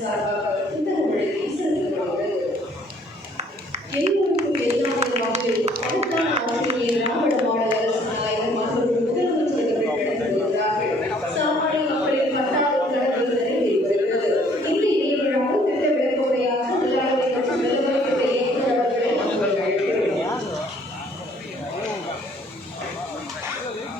சார்பாக புத்தகங்களை வீசிருக்கிறோம் என்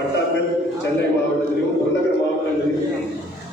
பட்டாக்கள் சென்னை மாவட்டத்திலும் புறநகர் மாவட்டங்களிலும்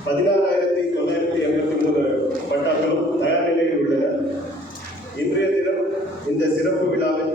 பதினாறாயிரத்தி தொள்ளாயிரத்தி எண்பத்தி மூணு பட்டாக்களும் தயார் நிலையில் உள்ளன. இன்றைய தினம் இந்த சிறப்பு விழாவில்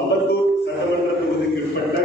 அம்பத்தூர் சட்டமன்ற தொகுதிக்கு உட்பட்ட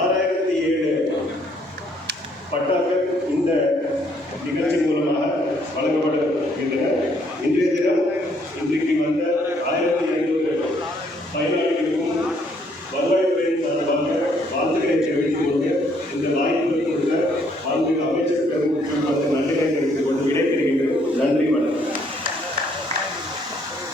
ஆறாயிரத்தி ஏழு பட்டாக்கள் இந்த நிகழ்ச்சி மூலமாக வழங்கப்படுகின்றன.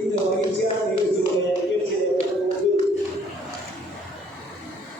இந்த மகிழ்ச்சியான நிகழ்ச்சியுடைய நிகழ்ச்சியை கொண்டு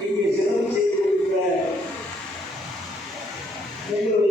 இங்கே சிறப்பு செய்திருக்கிற எங்களுடைய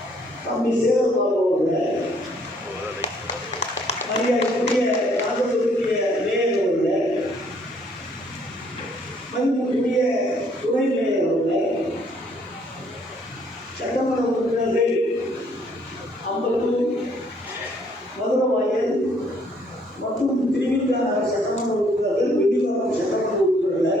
மீன்கார் சட்டமன்ற உறுப்பினர்கள் வெள்ளிவாரம் சட்டமன்ற உறுப்பினர்கள்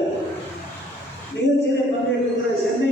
நிகழ்ச்சியில பங்கேற்கிற சென்னை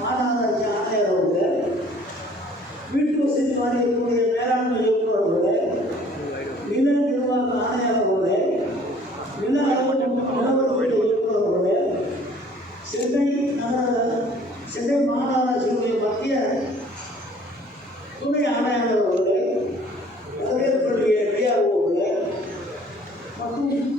மாநகராட்சி ஆணையர் அவர்கள் வீட்டு வசதி வாரியத்தினுடைய மேலாண்மை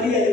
María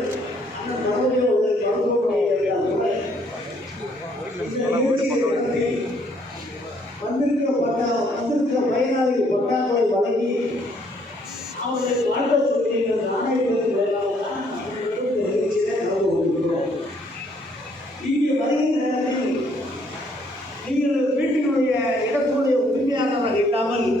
இல்லாமல்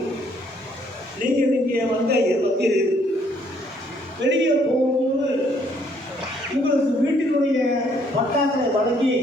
நீங்கள் இங்கே வந்து வந்தீர்கள் வெளியே போகும்போது உங்களுக்கு வீட்டினுடைய பட்டாக்களை வழங்கி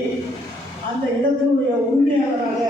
அந்த இடத்தினுடைய உரிமையாளராக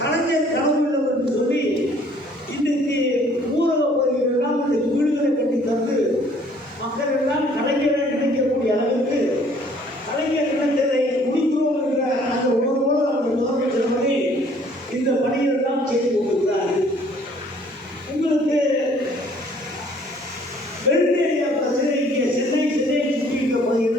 கலைஞர்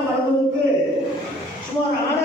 மறந்து சுமார் ஆறு